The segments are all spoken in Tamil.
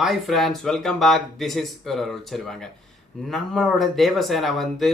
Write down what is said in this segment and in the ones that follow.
Hi friends welcome back this is சரிவாங்க நம்மளோட தேவசேனா வந்து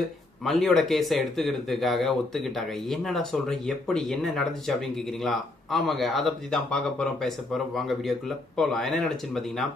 மல்லியோட கேஸை எடுத்துக்கிறதுக்காக ஒத்துக்கிட்டாங்க. என்னடா சொல்கிறேன் எப்படி? என்ன நடந்துச்சு அப்படின்னு கேட்குறீங்களா ஆமாங்க. அதை பற்றி தான் பார்க்க போகிறோம் பேச போகிறோம் வாங்க வீடியோக்குள்ளே போகலாம் என்ன நடந்துச்சுன்னு பார்த்தீங்கன்னா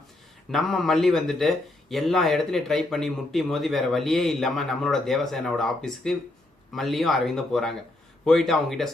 நம்ம மல்லி வந்துட்டு எல்லா இடத்துலையும் ட்ரை பண்ணி முட்டி மோதி வேறு வழியே இல்லாமல் நம்மளோட தேவசேனாவோட ஆஃபீஸ்க்கு மல்லியும் அரவிந்தும் போகிறாங்க போயிட்டு அவங்க கிட்ட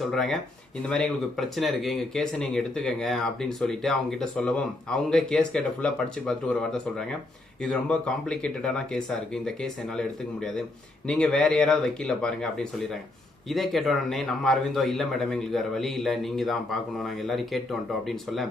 இந்த மாதிரி எங்களுக்கு பிரச்சனை இருக்குது எங்கள் கேஸை நீங்கள் எடுத்துக்கங்க அப்படின்னு சொல்லிட்டு அவங்க கிட்ட சொல்லவும் அவங்க கேஸ் கேட்ட ஃபுல்லாக படித்து பார்த்துட்டு ஒரு வார்த்தை சொல்கிறாங்க இது ரொம்ப காம்ப்ளிகேட்டடான கேஸாக இருக்குது இந்த கேஸ் என்னால் எடுத்துக்க முடியாது. நீங்கள் வேறு யாராவது வக்கீல பாருங்கள் அப்படின்னு சொல்லிடுறாங்க. இதை கேட்ட உடனே நம்ம அரவிந்தோ இல்லை மேடம் எங்களுக்கு வேறு வழி இல்லை நீங்கள் தான் பார்க்கணும் நாங்கள் எல்லோரும் கேட்டு வந்துட்டோம் அப்படின்னு சொல்ல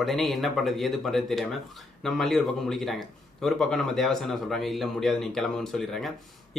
உடனே என்ன பண்ணுறது ஏது பண்ணுறது தெரியாமல் நம்ம மல்லி ஒரு பக்கம் முழிக்கிறாங்க. ஒரு பக்கம் நம்ம தேவசேனா சொல்கிறாங்க இல்லை முடியாது நீங்கள் கிளம்புன்னு சொல்லிடுறாங்க.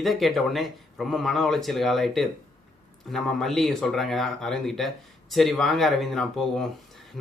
இதை கேட்ட உடனே ரொம்ப மன உளைச்சலுக்கு ஆளாயிட்டு நம்ம மல்லி சொல்கிறாங்க அரவிந்த்கிட்ட. சரி வாங்க அரவிந்த் நான் போவோம்.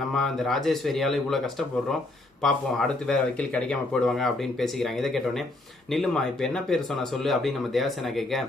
நம்ம அந்த ராஜேஸ்வரியால் இவ்வளோ கஷ்டப்படுறோம். பார்ப்போம் அடுத்து வேற வக்கீல் கிடைக்காம போயிடுவாங்க அப்படின்னு பேசிக்கிறாங்க. இதை கேட்டோடனே நில்லுமா இப்போ என்ன பேர் சொன்னால் சொல்லு அப்படின்னு நம்ம தேவசேனா கேட்க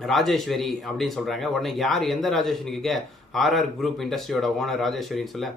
ராஜேஸ்வரி அப்படின்னு சொல்கிறாங்க உடனே யார் எந்த ராஜேஸ்வரி கேட்க ஆர்ஆர் குரூப் இண்டஸ்ட்ரியோட ஓனர் ராஜேஸ்வரின்னு சொல்ல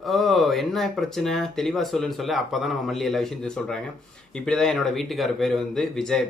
ஓ என்ன பிரச்சனை? தெளிவாக சொல்லுன்னு சொல்ல அப்போ தான் நம்ம மல்லி எல்லா விஷயத்தையும் இப்படி தான் என்னோட வீட்டுக்கார பேர் வந்து விஜய்.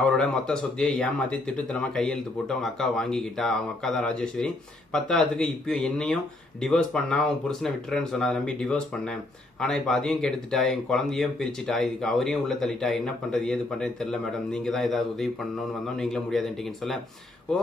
அவரோட மொத்த சொத்தையை ஏமாத்தி திட்டுத்தனமா கையெழுத்து போட்டு அவங்க அக்கா வாங்கிக்கிட்டா. அவங்க அக்கா தான் ராஜேஸ்வரி. பத்தாவதுக்கு இப்பயும் என்னையும் டிவோர்ஸ் பண்ணா அவன் புருஷனை விட்டுறேன்னு சொன்னா நம்பி டிவோர்ஸ் பண்ணேன். ஆனா இப்ப அதையும் கெடுத்துட்டா என் குழந்தையும் பிரிச்சுட்டா இதுக்கு அவரையும் உள்ள தள்ளிட்டா என்ன பண்றது ஏது பண்றதுன்னு தெரியல மேடம். நீங்க தான் ஏதாவது உதவி பண்ணணும்னு வந்தோம் நீங்களும் முடியாதுன்ட்டீங்கன்னு சொல்ல ஓ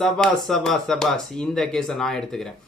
சபாஸ் சபாஸ் சபாஸ் இந்த கேஸை நான் எடுத்துக்கிறேன்.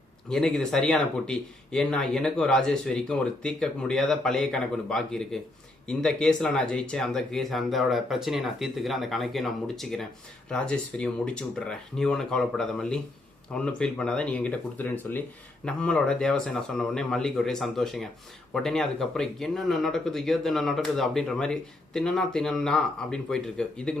எனக்கு இது சரியான போட்டி. ஏன்னா எனக்கும் ராஜேஸ்வரிக்கும் ஒரு தீர்க்க முடியாத பழைய கணக்கு ஒன்று பாக்கி இருக்கு. இந்த கேஸில் நான் ஜெயித்தேன் அந்த கேஸ் அந்தோட பிரச்சனையை நான் தீர்த்துக்கிறேன். அந்த கணக்கையும் நான் முடிச்சுக்கிறேன். ராஜேஸ்வரியை முடிச்சு விட்டுறேன். நீ ஒன்றும் கவலைப்படாத மல்லி. ஒன்றும் ஃபீல் பண்ணாத. நீ என்கிட்ட கொடுத்துருன்னு சொல்லி நம்மளோட தேவசேனா சொன்ன உடனே மல்லிக்கு ஒரே சந்தோஷங்க. உடனே அதுக்கப்புறம் என்னென்ன நடக்குது ஏது நடக்குது அப்படின்ற மாதிரி தின்னனா தின்னனா அப்படின்னு போயிட்டு இருக்கு. இதுக்கு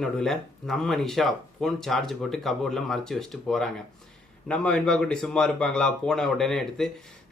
நடுவில் நம்ம நிஷா ஃபோன் சார்ஜ் போட்டு கபோர்டில் மறைச்சு வச்சுட்டு போகிறாங்க நம்ம வெண்பாக்குட்டி சும்மா இருப்பாங்களா? போன உடனே எடுத்து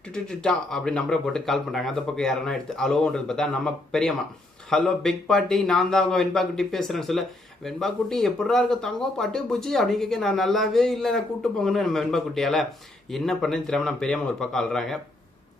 டுட்டுட்டா அப்படி நம்பரை போட்டு கால் பண்ணுறாங்க அந்த பக்கம் யாரனா எடுத்து ஹலோன்றது பார்த்தா நம்ம பெரியம்மா. ஹலோ பிக் பாட்டி நான் தான் அவங்க வெண்பாக்குட்டி பேசுகிறேன்னு சொல்ல வெண்பாக்குட்டி எப்படிடா இருக்க தங்கம் பாட்டு பூச்சி அப்படின்னு கேட்க நான் நல்லாவே இல்லை நான் கூப்பிட்டு போங்கன்னு நம்ம வெண்பாக்குட்டியால் என்ன பண்ணேன்னு தெரியாமல் நான் பெரியம்மா ஒரு பக்கம் அழுறாங்க.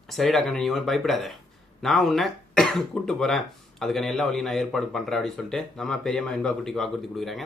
சரிடா கண்ணு நீ ஒன்றும் பயப்படாத. நான் உன்னை கூப்பிட்டு போகிறேன் அதுக்கான எல்லா வழியும் நான் ஏற்பாடு பண்ணுறேன் அப்படின்னு சொல்லிட்டு நம்ம பெரியம்மா வெண்பா குட்டிக்கு வாக்குறுதி கொடுக்குறாங்க.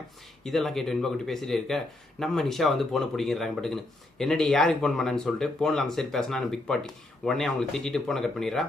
இதெல்லாம் கேட்டு வெண்பா குட்டி பேசிகிட்டே இருக்க நம்ம நிஷா வந்து போனை பிடிக்கிறாங்க பட்டுக்குன்னு. என்னடி யாருக்கு ஃபோன் பண்ணேன்னு சொல்லிட்டு ஃபோனில் அந்த சைடு பேசினா பிக் பாட்டி உடனே அவங்களுக்கு திட்டிட்டு போனை கட் பண்ணிடுறா.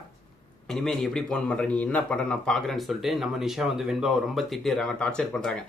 இனிமேல் நீ எப்படி ஃபோன் பண்ணுற நீ என்ன பண்ணுற நான் பார்க்குறேன்னு சொல்லிட்டு நம்ம நிஷா வந்து வெண்பாவை ரொம்ப திட்டிடுறாங்க டார்ச்சர் பண்ணுறாங்க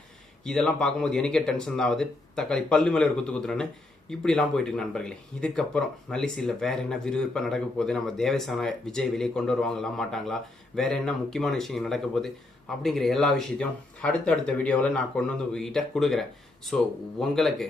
இதெல்லாம் பார்க்கும்போது எனக்கே டென்ஷன் தான் ஆகுது. தக்காளி பல்லு மேலே ஒரு குத்து குத்துறேன்னு. இப்படிலாம் போயிட்டு இருக்கு நண்பர்களே. இதுக்கப்புறம் மல்லிசியில் வேற என்ன விறுவிறுப்பாக நடக்க போகுது? நம்ம தேவசான விஜய் வெளியே கொண்டு வருவாங்களா மாட்டாங்களா? வேற என்ன முக்கியமான விஷயங்கள் நடக்க போகுது? அப்படிங்கிற எல்லா விஷயத்தையும் அடுத்தடுத்த வீடியோவில் நான் கொண்டு வந்து உங்ககிட்ட கொடுக்குறேன். ஸோ உங்களுக்கு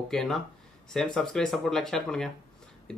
ஓகேன்னா same subscribe support like share பண்ணுங்கள்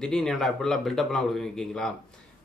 திடீர்னு ஏன்டா இப்படிலாம் பில்டப்லாம் கொடுக்குறீங்களா?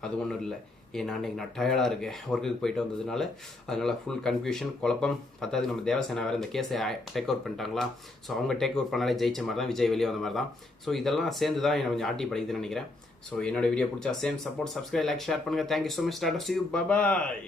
அது ஒன்றும் இல்லை. ஏன்னா அன்னைக்கு நான் டயர்டாக இருக்கேன். ஒர்க்குக்கு போயிட்டு வந்ததுனால அதனால் ஃபுல் கன்ஃபியூஷன் குழப்பம். பத்தாவது நம்ம தேவசேனா வேறு இந்த கேஸை டேக் அவுட் பண்ணிட்டாங்களா? ஸோ அவங்க டேக் அவுட் பண்ணாலே ஜெயிச்ச மாதிரி தான் விஜய் வெளியே வந்த மாதிரி தான். ஸோ இதெல்லாம் சேர்ந்து தான் எனக்கு கொஞ்சம் ஆட்டி படிக்குதுன்னு நினைக்கிறேன். ஸோ என்னோட வீடியோ பிடிச்சா same support subscribe like share பண்ணுங்க. Thank you so much tata see you bye